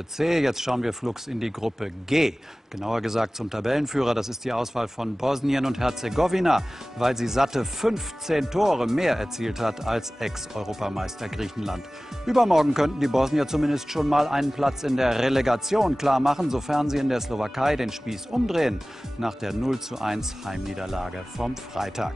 Gruppe C. Jetzt schauen wir flugs in die Gruppe G. Genauer gesagt zum Tabellenführer. Das ist die Auswahl von Bosnien und Herzegowina, weil sie satte 15 Tore mehr erzielt hat als Ex-Europameister Griechenland. Übermorgen könnten die Bosnier zumindest schon mal einen Platz in der Relegation klarmachen, sofern sie in der Slowakei den Spieß umdrehen nach der 0:1 Heimniederlage vom Freitag.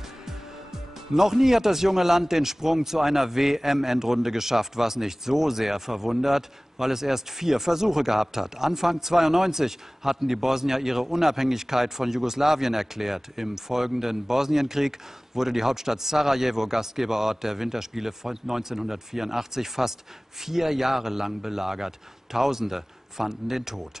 Noch nie hat das junge Land den Sprung zu einer WM-Endrunde geschafft, was nicht so sehr verwundert, weil es erst vier Versuche gehabt hat. Anfang 92 hatten die Bosnier ihre Unabhängigkeit von Jugoslawien erklärt. Im folgenden Bosnienkrieg wurde die Hauptstadt Sarajevo Gastgeberort der Winterspiele von 1984 fast vier Jahre lang belagert. Tausende fanden den Tod.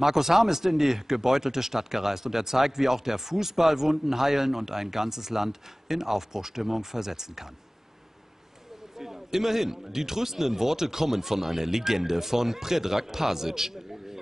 Markus Harm ist in die gebeutelte Stadt gereist und er zeigt, wie auch der Fußball Wunden heilen und ein ganzes Land in Aufbruchstimmung versetzen kann. Immerhin, die tröstenden Worte kommen von einer Legende, von Predrag Pasic.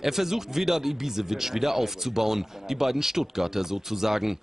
Er versucht Vedat Ibisevic wieder aufzubauen, die beiden Stuttgarter sozusagen,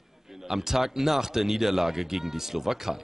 am Tag nach der Niederlage gegen die Slowakei.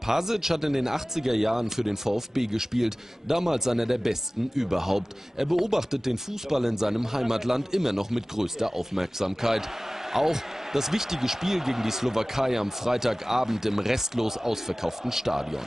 Pasic hat in den 80er Jahren für den VfB gespielt, damals einer der besten überhaupt. Er beobachtet den Fußball in seinem Heimatland immer noch mit größter Aufmerksamkeit. Auch das wichtige Spiel gegen die Slowakei am Freitagabend im restlos ausverkauften Stadion.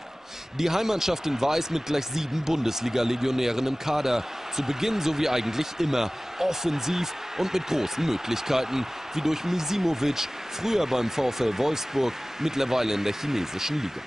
Die Heimmannschaft in Weiß mit gleich sieben Bundesliga-Legionären im Kader. Zu Beginn so wie eigentlich immer. Offensiv und mit großen Möglichkeiten. Wie durch Misimovic, früher beim VfL Wolfsburg, mittlerweile in der chinesischen Liga.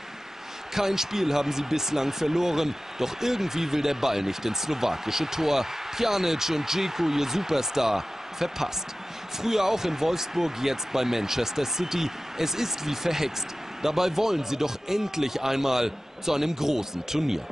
Kein Spiel haben sie bislang verloren, doch irgendwie will der Ball nicht ins slowakische Tor. Pjanic und Dzeko, ihr Superstar, verpasst. Früher auch in Wolfsburg, jetzt bei Manchester City. Es ist wie verhext. Dabei wollen sie doch endlich einmal zu einem großen Turnier.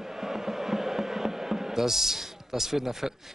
Das, das wird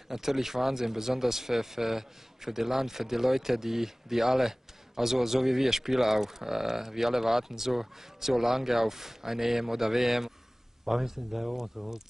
natürlich Wahnsinn, besonders für, für, für das Land, für die Leute, die, die alle also so wie wir spielen auch. Äh, wir alle warten so, so lange auf eine EM oder WM.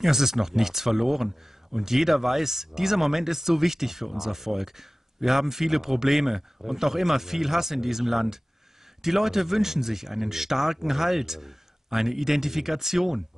Es ist noch nichts verloren. Und jeder weiß, dieser Moment ist so wichtig für unser Volk. Wir haben viele Probleme und noch immer viel Hass in diesem Land. Die Leute wünschen sich einen starken Halt, eine Identifikation.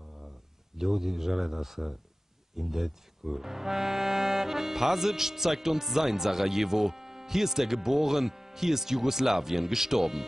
Pasic zeigt uns sein Sarajevo. Hier ist er geboren, hier ist Jugoslawien gestorben.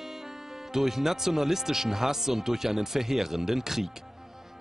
Durch nationalistischen Hass und durch einen verheerenden Krieg.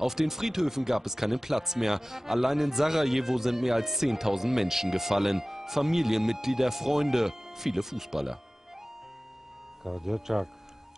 Auf den Friedhöfen gab es keinen Platz mehr. Allein in Sarajevo sind mehr als 10.000 Menschen gefallen. Familienmitglieder, Freunde, viele Fußballer.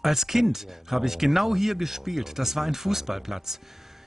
Als Kind habe ich genau hier gespielt. Das war ein Fußballplatz.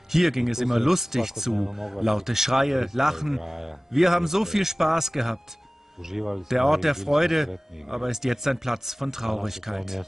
Hier ging es immer lustig zu. Laute Schreie, Lachen. Wir haben so viel Spaß gehabt. Der Ort der Freude, aber ist jetzt ein Platz von Traurigkeit.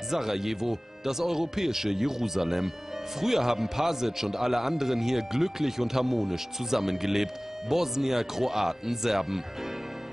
Sarajevo, das europäische Jerusalem. Früher haben Pasic und alle anderen hier glücklich und harmonisch zusammengelebt. Bosnier, Kroaten, Serben.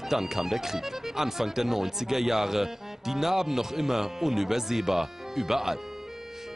Dann kam der Krieg, Anfang der 90er Jahre. Die Narben noch immer unübersehbar, überall.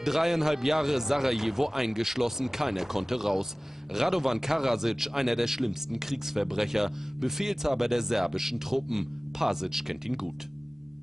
Dreieinhalb Jahre Sarajevo eingeschlossen, keiner konnte raus. Radovan Karasic, einer der schlimmsten Kriegsverbrecher, Befehlshaber der serbischen Truppen. Pasic kennt ihn gut.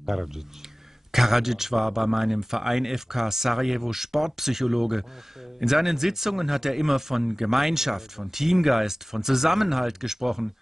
Karadzic war bei meinem Verein FK Sarajevo Sportpsychologe. In seinen Sitzungen hat er immer von Gemeinschaft, von Teamgeist, von Zusammenhalt gesprochen.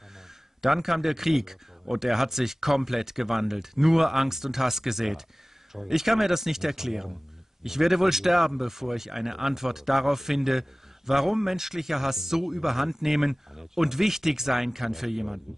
Dann kam der Krieg und er hat sich komplett gewandelt, nur Angst und Hass gesät. Ich kann mir das nicht erklären. Ich werde wohl sterben, bevor ich eine Antwort darauf finde, warum menschlicher Hass so überhand nehmen und wichtig sein kann für jemanden.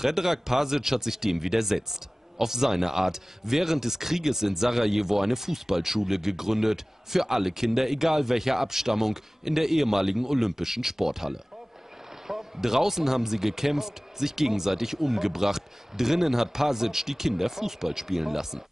Predrag Pasic hat sich dem widersetzt. Auf seine Art. Während des Krieges in Sarajevo eine Fußballschule gegründet. Für alle Kinder, egal welcher Abstammung, in der ehemaligen Olympischen Sporthalle. Draußen haben sie gekämpft, sich gegenseitig umgebracht. Drinnen hat Pasic die Kinder Fußball spielen lassen.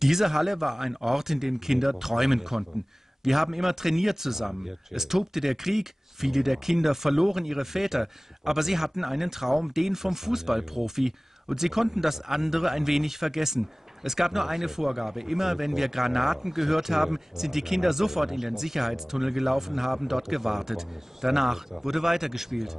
Diese Halle war ein Ort, in dem Kinder träumen konnten. Wir haben immer trainiert zusammen. Es tobte der Krieg, viele der Kinder verloren ihre Väter, aber sie hatten einen Traum, den vom Fußballprofi, und sie konnten das andere ein wenig vergessen. Es gab nur eine Vorgabe. Immer wenn wir Granaten gehört haben, sind die Kinder sofort in den Sicherheitstunnel gelaufen und haben dort gewartet. Danach wurde weitergespielt.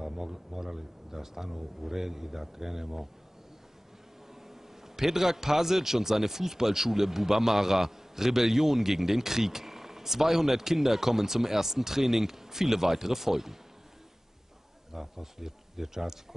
Pedrag Pasic und seine Fußballschule Bubamara. Rebellion gegen den Krieg. 200 Kinder kommen zum ersten Training, viele weitere folgen.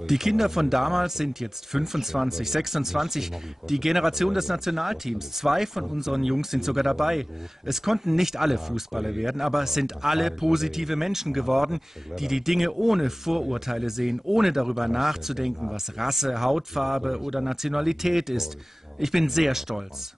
Die Kinder von damals sind jetzt 25, 26, die Generation des Nationalteams. Zwei von unseren Jungs sind sogar dabei. Es konnten nicht alle Fußballer werden, aber es sind alle positive Menschen geworden, die die Dinge ohne Vorurteile sehen, ohne darüber nachzudenken, was Rasse, Hautfarbe oder Nationalität ist. Ich bin sehr stolz.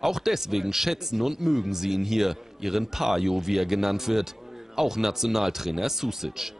Auch deswegen schätzen und mögen sie ihn hier, ihren Pajo, wie er genannt wird. Auch Nationaltrainer Susic.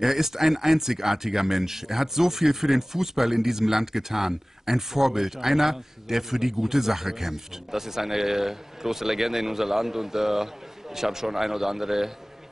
Er ist ein einzigartiger Mensch. Er hat so viel für den Fußball in diesem Land getan. Ein Vorbild, einer, der für die gute Sache kämpft. Das ist eine große Legende in unserem Land und äh, ich habe schon ein oder andere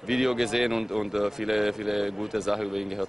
Video gesehen und, und äh, viele, viele gute Sachen über ihn gehört.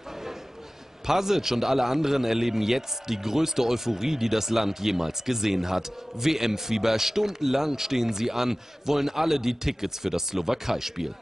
Pasic und alle anderen erleben jetzt die größte Euphorie, die das Land jemals gesehen hat. WM-Fieber, stundenlang stehen sie an, wollen alle die Tickets für das Slowakei-Spiel.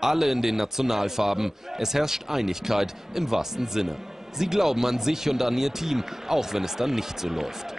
Alle in den Nationalfarben. Es herrscht Einigkeit im wahrsten Sinne. Sie glauben an sich und an ihr Team, auch wenn es dann nicht so läuft.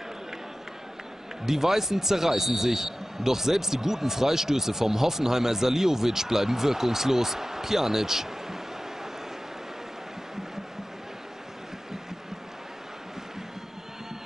Die Weißen zerreißen sich, doch selbst die guten Freistöße vom Hoffenheimer Saliovic bleiben wirkungslos. Pjanic.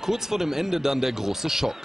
Kurz vor dem Ende dann der große Schock.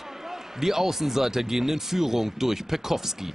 Die Außenseiter gehen in Führung durch Pekowski.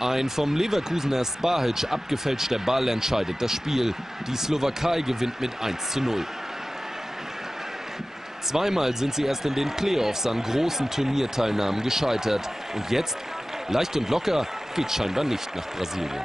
Ein vom Leverkusener Spahic abgefälschter Ball entscheidet das Spiel. Die Slowakei gewinnt mit 1 zu 0. Zweimal sind sie erst in den Playoffs an großen Turnierteilnahmen gescheitert. Und jetzt, leicht und locker, geht scheinbar nicht nach Brasilien.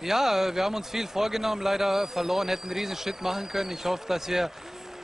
Ja, wir haben uns viel vorgenommen, leider verloren, hätten einen riesen Schritt machen können. Ich hoffe, dass wir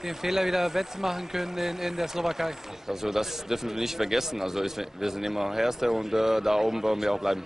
den Fehler wieder wettmachen können in, in, der Slowakei. Also das dürfen wir nicht vergessen. Also wir sind immer Erste und äh, da oben wollen wir auch bleiben.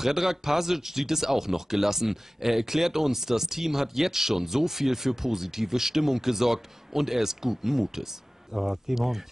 Predrag Pasic sieht es auch noch gelassen. Er erklärt uns, das Team hat jetzt schon so viel für positive Stimmung gesorgt und er ist guten Mutes.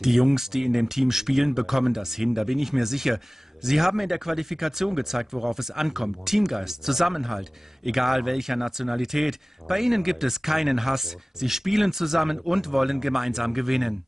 Die Jungs, die in dem Team spielen, bekommen das hin, da bin ich mir sicher. Sie haben in der Qualifikation gezeigt, worauf es ankommt. Teamgeist, Zusammenhalt, egal welcher Nationalität. Bei ihnen gibt es keinen Hass. Sie spielen zusammen und wollen gemeinsam gewinnen.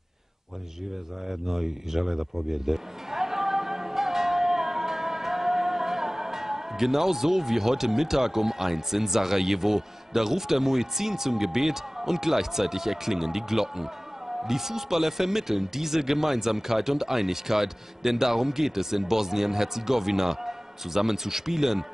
Genau so wie heute Mittag um eins in Sarajevo. Da ruft der Muezzin zum Gebet und gleichzeitig erklingen die Glocken. Die Fußballer vermitteln diese Gemeinsamkeit und Einigkeit, denn darum geht es in Bosnien-Herzegowina, zusammen zu spielen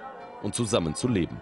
und zusammen zu leben.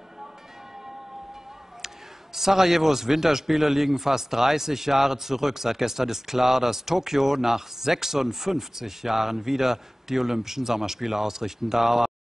Sarajevos Winterspiele liegen fast 30 Jahre zurück. Seit gestern ist klar, dass Tokio nach 56 Jahren wieder die Olympischen Sommerspiele ausrichten darf.